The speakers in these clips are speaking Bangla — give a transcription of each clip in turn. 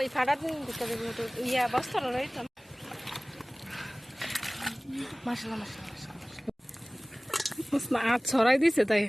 ওই ফাটা দিন ইয়া বস্তা আজ ছড়াই দিছে তাই।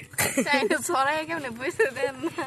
ছড়াই কেমনে বুঝতে দেন? না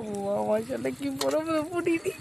ও আমার কি বড় বড় পুটিনি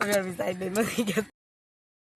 আমি আমি চাই নাই নদী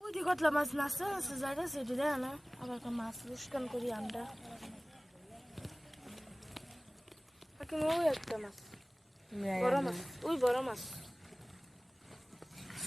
ওই কতলা মাছ নাচতে নাচতে যাইতে সেটি দেয় না। আবার মাছ রুস্কান করি আমরা। ওই একটা মাছ। বড় মাছ ওই বড় মাছ।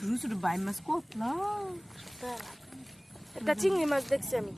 শুরু শুরু বাই মাছ কত না তাই একটা চিংড়ি মাছ দেখছি আমি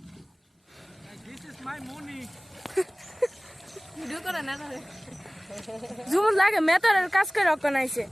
ভিডিও করে না করে জুমুন লাগে মেটারের কাজ করে রক্ষণ আইছে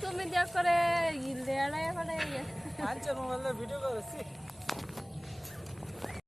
তুমি দেখ করে ইল দেয়া করে আচ্ছা মোবাইলে ভিডিও করেছি